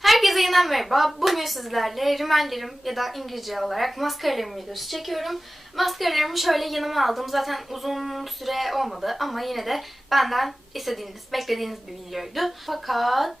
Herkese yeniden merhaba. Bugün sizlerle rimellerim ya da İngilizce olarak maskaralarım videosu çekiyorum. Maskaralarımı şöyle yanıma aldım. Zaten uzun süre olmadı ama yine de benden istediğiniz, beklediğiniz bir videoydu. Fakat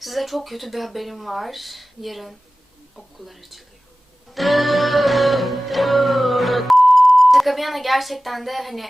size çok kötü bir haberim var. Yarın okullar açılıyor. Şaka bir yana gerçekten de hani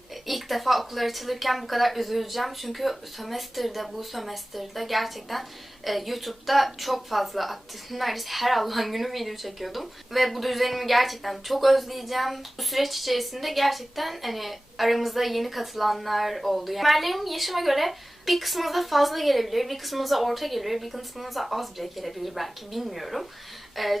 ilk defa okullar açılırken bu kadar üzüleceğim. Çünkü sömestrde, bu sömestrde gerçekten e, YouTube'da çok fazla aktif. Neredeyse her Allah'ın günü video çekiyordum. Ve bu düzenimi gerçekten çok özleyeceğim. Bu süreç içerisinde gerçekten hani aramızda yeni katılanlar oldu. Yani yaşıma göre bir kısmınıza fazla gelebilir, bir kısmınıza orta gelebilir, bir kısmınıza az bile gelebilir belki bilmiyorum. Ee,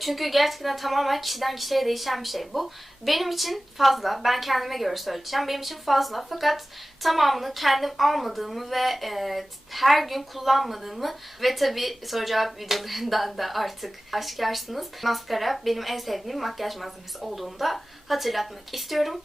Çünkü gerçekten tamamen kişiden kişiye değişen bir şey bu. Benim için fazla, ben kendime göre söyleyeceğim. Benim için fazla fakat tamamını kendim almadığımı ve e, her gün kullanmadığımı ve tabii soru cevap videolarından da artık aşikarsınız. Maskara benim en sevdiğim makyaj malzemesi olduğunu da hatırlatmak istiyorum.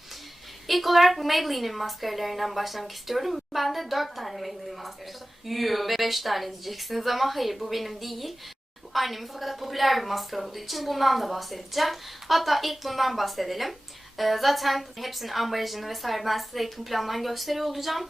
İlk olarak Maybelline'in maskaralarından başlamak istiyorum. Bende 4 tane Maybelline maskarası. Yoo 5 tane diyeceksiniz ama hayır bu benim değil. Bu annemin fakat popüler bir maskara olduğu için bundan da bahsedeceğim. Hatta ilk bundan bahsedelim. Ee, zaten hepsinin ambalajını vesaire ben size yakın plandan gösteriyor olacağım.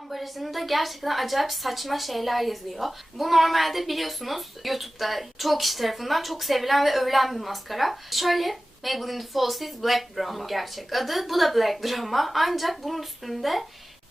Ambalajında gerçekten acayip saçma şeyler yazıyor. Bu normalde biliyorsunuz YouTube'da çok kişi tarafından çok sevilen ve övülen bir maskara. Şöyle Maybelline Falsies Black Drama gerçek adı. Bu da Black Drama. Ancak bunun üstünde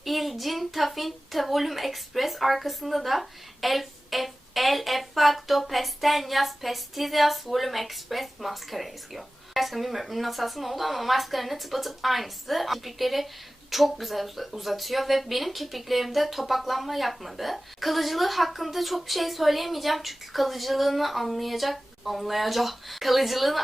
Il Tinta Finta Volume Express arkasında da El, F, El Effacto Pestañas Pesticias Volume Express maskara yazıyor. Gerçekten bilmiyorum nasıl oldu ama maskaranın tıpatıp aynısı. Kirpikleri çok güzel uz- uzatıyor ve benim kirpiklerimde topaklanma yapmadı. Kalıcılığı hakkında çok bir şey söyleyemeyeceğim çünkü kalıcılığını anlayacak anlayacak. Kalıcılığını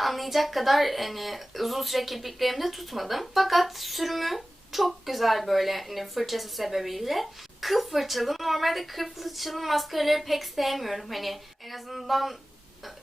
anlayacak kadar hani uzun süre kirpiklerimde tutmadım. Fakat sürümü çok güzel böyle hani fırçası sebebiyle. Kıl fırçalı. Normalde kıl fırçalı maskaraları pek sevmiyorum. Hani en azından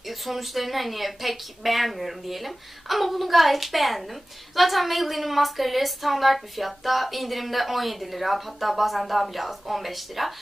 e, sonuçlarını hani pek beğenmiyorum diyelim. Ama bunu gayet beğendim. Zaten Maybelline'in maskaraları standart bir fiyatta. İndirimde 17 lira hatta bazen daha bile az 15 lira.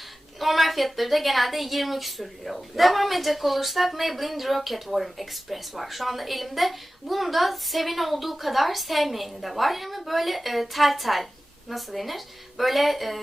Normal fiyatları da genelde 20 küsür lira oluyor. Devam edecek olursak Maybelline Rocket Volume Express var. Şu anda elimde. Bunun da seveni olduğu kadar sevmeyeni de var. Yani böyle e, tel tel nasıl denir? Böyle e,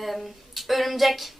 örümcek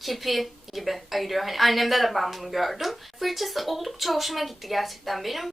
kipi gibi ayırıyor. Hani annemde de ben bunu gördüm. Fırçası oldukça hoşuma gitti gerçekten benim.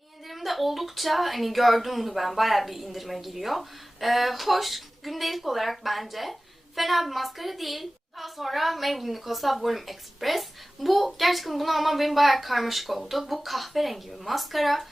İndirimde oldukça hani gördüm bunu ben bayağı bir indirime giriyor. Ee, hoş gündelik olarak bence fena bir maskara değil. Daha sonra Maybelline Nicosa Volume Express. Bu gerçekten bunu almam benim bayağı karmaşık oldu. Bu kahverengi bir maskara.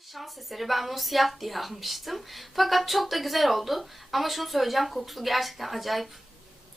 Şans eseri ben bunu siyah diye almıştım. Fakat çok da güzel oldu. Ama şunu söyleyeceğim kokusu gerçekten acayip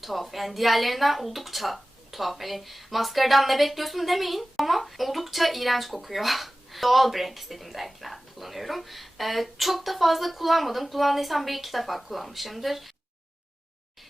tuhaf. Yani diğerlerinden oldukça tuhaf. Hani maskaradan ne bekliyorsun demeyin ama oldukça iğrenç kokuyor. Doğal bir renk istediğim renkler kullanıyorum. Ee, çok da fazla kullanmadım. Kullandıysam bir iki defa kullanmışımdır.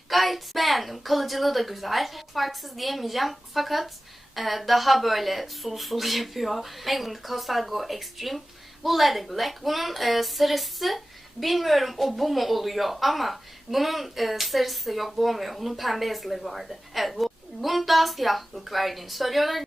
Gayet beğendim. Kalıcılığı da güzel. Farksız diyemeyeceğim. Fakat e, daha böyle sulu sulu yapıyor. Maybelline Coastal Extreme. Bu Leather Black. Bunun e, sarısı bilmiyorum o bu mu oluyor ama bunun e, sarısı yok bu olmuyor. Bunun pembe yazıları vardı. Evet bu. Bunun daha siyahlık verdiğini söylüyorlar.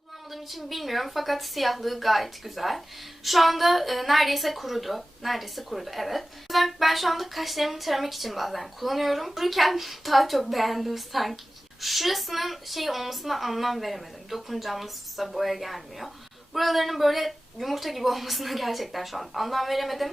Kullanmadığım için bilmiyorum fakat siyahlığı gayet güzel. Şu anda e, neredeyse kurudu. Neredeyse kurudu evet. Yüzden ben şu anda kaşlarımı taramak için bazen kullanıyorum. Kururken daha çok beğendim sanki. Şurasının şey olmasına anlam veremedim. Dokunacağım boya gelmiyor. Buralarının böyle yumurta gibi olmasına gerçekten şu an anlam veremedim.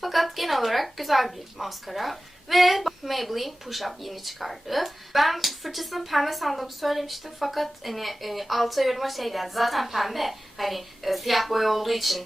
Fakat genel olarak güzel bir maskara. Ve Maybelline Push Up yeni çıkardı. Ben fırçasının pembe sandığımı söylemiştim fakat hani e, alta yoruma şey geldi. Zaten pembe hani e, siyah boya olduğu için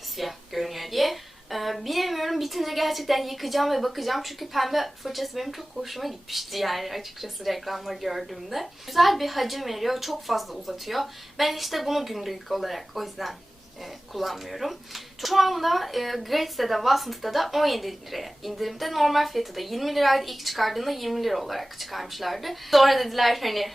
siyah görünüyor diye. E, bilemiyorum bitince gerçekten yıkayacağım ve bakacağım çünkü pembe fırçası benim çok hoşuma gitmişti yani açıkçası reklamda gördüğümde. Güzel bir hacim veriyor, çok fazla uzatıyor. Ben işte bunu günlük olarak o yüzden e, kullanmıyorum. Şu anda e, Gratis'te de Watson's'ta da 17 liraya indirimde. Normal fiyatı da 20 liraydı. İlk çıkardığında 20 lira olarak çıkarmışlardı. Sonra dediler hani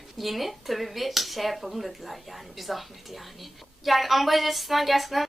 yeni tabii bir şey yapalım dediler yani bir zahmet yani. Yani ambalaj açısından gerçekten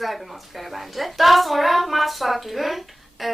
güzel bir maskara bence. Daha sonra Max Factor'ın e,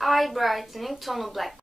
Eye Brightening Tonal Black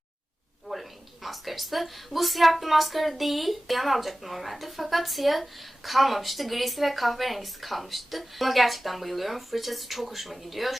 Voluming maskarası. Bu siyah bir maskara değil. Yan alacaktım normalde. Fakat siyah kalmamıştı. Grisi ve kahverengisi kalmıştı. Buna gerçekten bayılıyorum. Fırçası çok hoşuma gidiyor. Şu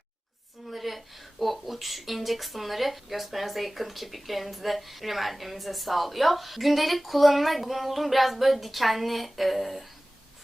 kısımları, o uç ince kısımları göz pınarınıza yakın kirpiklerinizi de rimellerinize sağlıyor. Gündelik kullanımına bunu buldum. Biraz böyle dikenli e,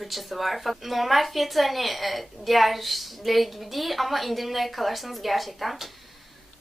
fırçası var. Normal fiyatı hani e, diğerleri gibi değil ama indirimlere kalırsanız gerçekten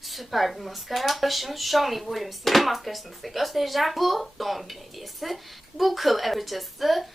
Süper bir maskara. Blush'ın Show Me Volume isimli maskarasını size göstereceğim. Bu doğum günü hediyesi. Bu kıl fırçası.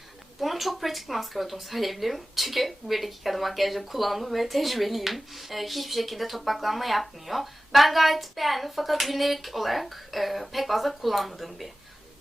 Bunun çok pratik maskara olduğunu söyleyebilirim. Çünkü bir dakikada makyajda kullandım ve tecrübeliyim. Ee, hiçbir şekilde topaklanma yapmıyor. Ben gayet beğendim fakat gündelik olarak e, pek fazla kullanmadığım bir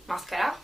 maskara.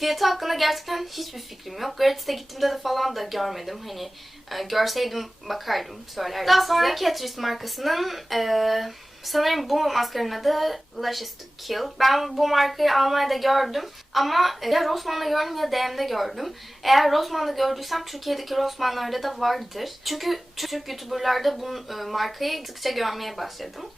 Fiyatı hakkında gerçekten hiçbir fikrim yok. Gratis'e gittiğimde de falan da görmedim. Hani e, görseydim bakardım, söylerdim Daha sonra Catrice markasının e, sanırım bu maskaranın adı Lashes to Kill. Ben bu markayı Almanya'da gördüm ama e, ya Rossmann'da gördüm ya DM'de gördüm. Eğer Rossmann'da gördüysem Türkiye'deki Rossmann'larda da vardır. Çünkü Türk YouTuber'larda bu e, markayı sıkça görmeye başladım.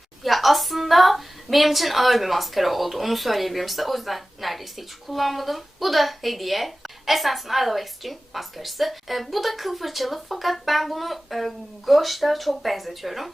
Ya aslında benim için ağır bir maskara oldu. Onu söyleyebilirim size. O yüzden neredeyse hiç kullanmadım. Bu da hediye. Essence'ın I Love Extreme maskarası. E, bu da kıl fırçalı fakat ben bunu e, Gosh'la çok benzetiyorum.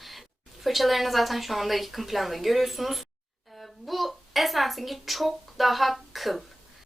Fırçalarını zaten şu anda yakın planda görüyorsunuz. E, bu Essence'inki çok daha kıl.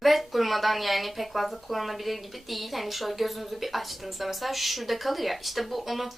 Ve kurumadan yani pek fazla kullanılabilir gibi değil. Hani şöyle gözünüzü bir açtığınızda mesela şurada kalır ya. İşte bu onu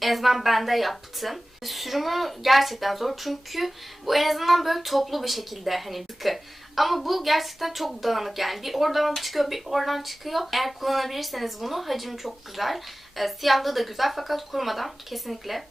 en azından bende yaptım. Sürümü gerçekten zor çünkü bu en azından böyle toplu bir şekilde hani sıkı. Ama bu gerçekten çok dağınık yani. Bir oradan çıkıyor bir oradan çıkıyor. Eğer kullanabilirseniz bunu hacim çok güzel. E, siyahlığı da güzel fakat kurumadan kesinlikle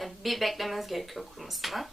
e, bir beklemeniz gerekiyor kurumasını.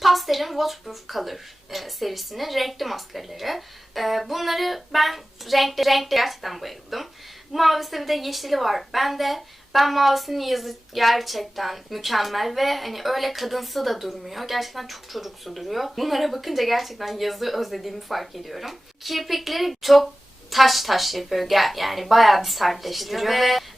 Pastel'in Waterproof Color e, serisinin renkli maskaraları. E, bunları ben renkli renkli gerçekten bayıldım. Mavisi bir de yeşili var. Ben de ben mavisinin yazı gerçekten mükemmel ve hani öyle kadınsı da durmuyor. Gerçekten çok çocuksu duruyor. Bunlara bakınca gerçekten yazı özlediğimi fark ediyorum. Kirpikleri çok taş taş yapıyor. Yani bayağı bir sertleştiriyor ve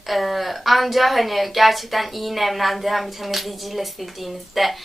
e, anca hani gerçekten iyi nemlendiren bir temizleyiciyle sildiğinizde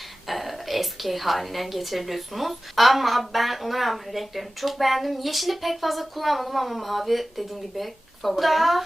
eski haline getirebiliyorsunuz. Ama ben ona rağmen renklerini çok beğendim. Yeşili pek fazla kullanmadım ama mavi dediğim gibi favorim. Da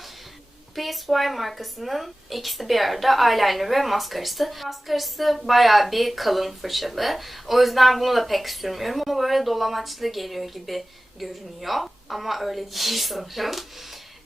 PSY markasının ikisi bir arada eyeliner ve maskarası. Maskarası bayağı bir kalın fırçalı. O yüzden bunu da pek sürmüyorum ama böyle dolamaçlı geliyor gibi görünüyor. Ama öyle değil sanırım.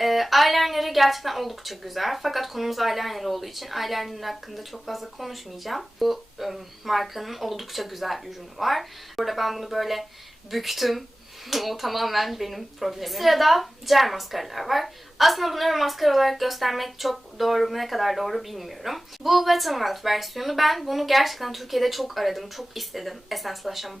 E, eyeliner'ı gerçekten oldukça güzel. Fakat konumuz eyeliner olduğu için eyeliner hakkında çok fazla konuşmayacağım. Bu e, markanın oldukça güzel ürünü var. Burada ben bunu böyle büktüm. o tamamen benim problemim. Sırada gel maskaralar var. Aslında bunları maskara olarak göstermek çok doğru mu ne kadar doğru bilmiyorum. Bu Wet n Wild versiyonu. Ben bunu gerçekten Türkiye'de çok aradım, çok istedim. Essence Lash and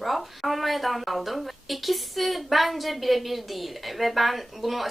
Brow. Almanya'dan aldım. İkisi bence birebir değil ve ben bunu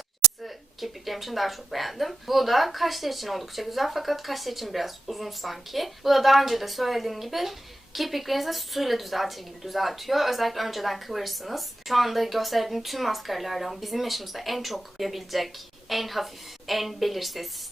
kirpiklerim için daha çok beğendim. Bu da kaşlar için oldukça güzel fakat kaşlar için biraz uzun sanki. Bu da daha önce de söylediğim gibi kirpiklerinizi suyla düzeltir gibi düzeltiyor. Özellikle önceden kıvırırsınız. Şu anda gösterdiğim tüm maskaralardan bizim yaşımızda en çok yapabilecek, en hafif, en belirsiz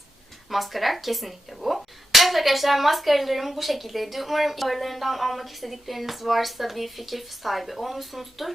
maskara kesinlikle bu. Evet arkadaşlar maskaralarım bu şekildeydi. Umarım aralarından almak istedikleriniz varsa bir fikir sahibi olmuşsunuzdur.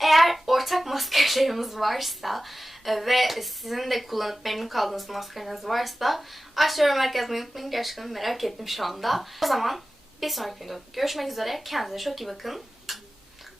Eğer ortak maskaralarımız varsa e, ve sizin de kullanıp memnun kaldığınız maskaranız varsa aşağı yorumlar unutmayın. Gerçekten merak ettim şu anda. O zaman bir sonraki videoda görüşmek üzere. Kendinize çok iyi bakın.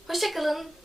Hoşçakalın.